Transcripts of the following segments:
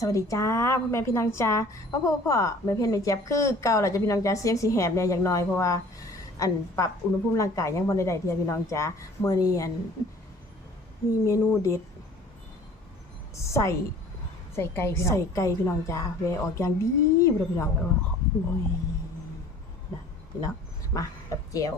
สวัสดีจ้าพ่อแม่พี่น้องจ้าพ่อพ่อพ่อแม่เพี้ยนแม่เจ็บคือเก่าแหละจะพี่น้องจ้าเสียงสีแหบเนี่ยอย่างน้อยเพราะว่า อันปรับอุณหภูมิร่างกายยังบ่ได้ได้เทียพี่น้องจ้าเมื่อนี้อันมีเมนูเด็ด ใส่ใส่ไก่พี่น้อใส่งไก่พี่น้องจ้าแวออกอย่างดีบ่ได้พี่น้องเออโอ้ยนะพี่น้องมากับเจียว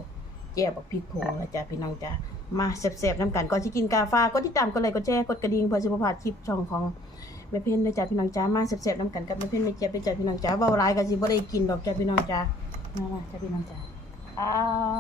เจียวบักพริกผงแล้วจ้าพี่น้องจ้ามาแซ่บๆน้ำกันก่อนสิกินกาฟ้ากดติดตามกดไลค์กดแชร์กดกระดิ่งเพื่อสิบ่พลาดคลิปช่องของ แม่เพ็ญเลยจ้าพี่น้องจ้ามาแซ่บๆน้ำกันกับแม่เพ็ญแม่เจี๊ยบเลยจ้าพี่น้องจ้าเว้าหลายก็สิบ่ได้กินดอกจ้าพี่น้องจ้ามามาจ้าพี่น้องจ้าอ้า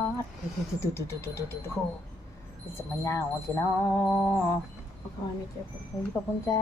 วตุ๊ตุ๊ตุ๊ตุ๊ตุ๊ตุ๊ตุ๊ตุ๊ตุ๊เป็นสมัยยาวจีเนาะเอาพอแม่เจี๊ยบเฮ้ยขอบคุณจ้า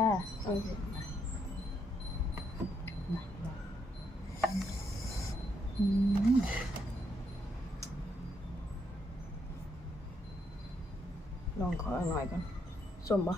อืมลองขอหน่อยก่อนส้มบ่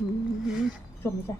อืม ชมจ้า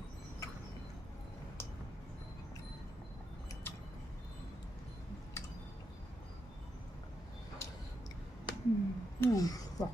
อืมอืมว่ะ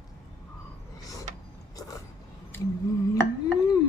อืม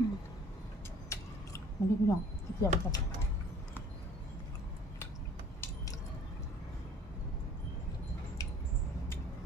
มันนี่พี่น้องเกี่ยวกัน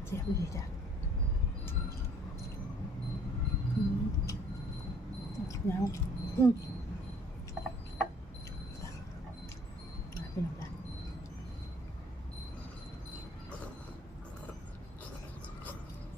เจียบดีจ้ะอืมย Hmm. Pinabla.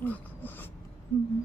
Mm-hmm.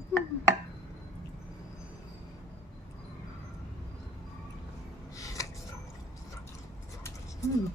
Mm-hmm.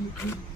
Mm-hmm.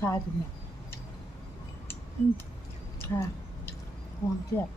ชาถึงเนี่ยอืมชาหอมเจี๊ยบ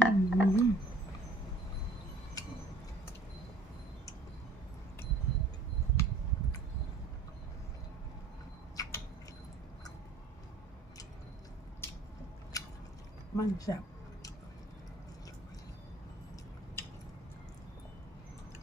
อืม มันแซ่บ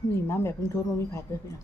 นี่มาแบบเป็นทุนมันมีผัดด้วยพี่น้อง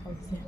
เอาแซ่บ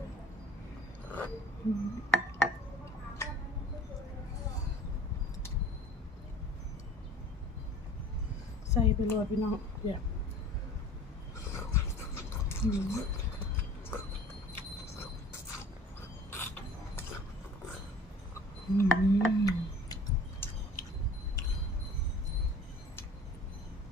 ใส่ไปโรยพี่น้องเดี๋ยวอืม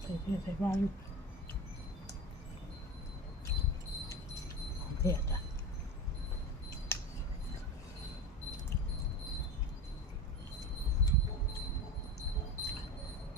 ใส่เพียใส่ว่าอยู่ของเผ็ดจ้ะ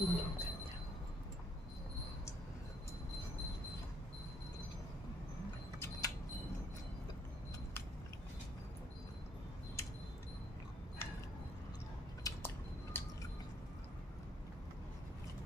อืม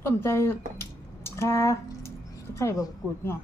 สนใจค่ะใช่แบบกุดเนาะ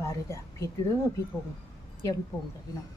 ว่าเลยจ้ะผิดอยู่เด้อพี่ปงเกี่ยวพี่ปงจ้ะพี่น้อง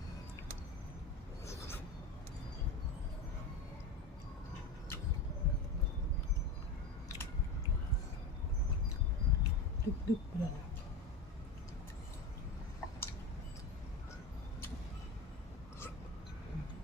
ดึกๆไปเลย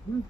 อืม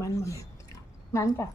มันมันนั้นจ้ะ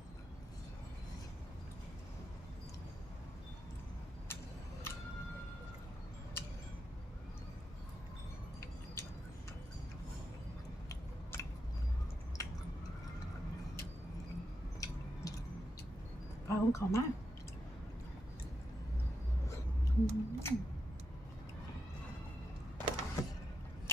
ปลาของเขามาก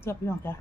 เกือบหยอกจ้ะ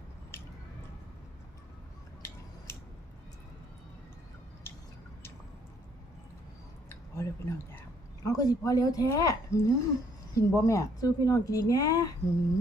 อเดี๋ยวพี่น้องจ้ะเอาก็สิพอแล้วแท้อืมกินบ่แม่สู้พี่น้องกินอีกแน่อืม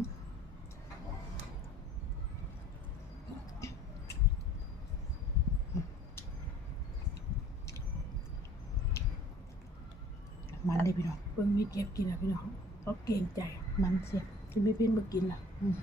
มันเลยพี่น้องเบิ่งไม่เก็บกินอะพี่น้องเพราะเกรงใจมันเสียบกินไม่เป็นบ่กินล่ะอืม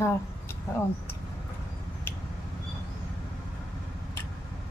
ค่ะพระอ่อน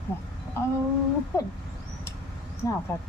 น่ะเอาเพิ่นหน้าวครับ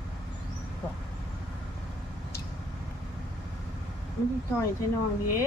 มันที่ซอยใช่น้องเด้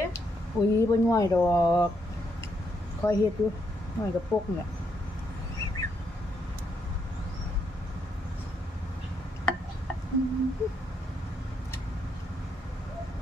อุ้ยบ่ย่อยดอกคอยเฮ็ดอยู่ย่อยกับปกเนี่ย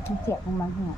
มันเสียบของมันหัว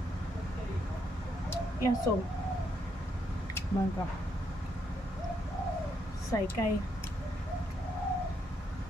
เอียส่ งมันก็ใส่ไก่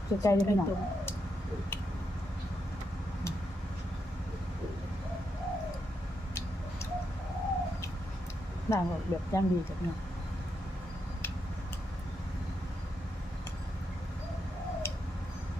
จะใจเลยไก่พี่น้องต้มด่างแบบย่างดีจ้ะพี่น้อง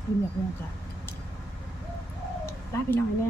กินแบบนี้จ้ะลาพี่น้องให้แน่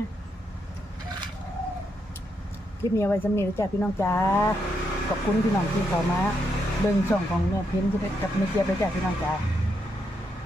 คลิปนี้เอาไว้สำเนีจ้ะพี่น้องจ้า ขอบคุณพี่น้องที่เข้ามาเบิ่งช่องของแม่เพ้นที่กับแม่เจี๊ยบเลยจ้ะพี่น้องจ้า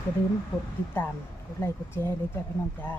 อย่าลืมกดติดตามกดไลค์กดแชร์เลยจ้าพี่น้องจ้า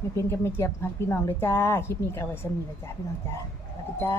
แม่เพ้นกับแม่เจี๊ยบหักพี่น้องเลยจ้าคลิปนี้ก็เอาไว้สำนีเลยจ้าพี่น้องจ้าสวัสดีจ้า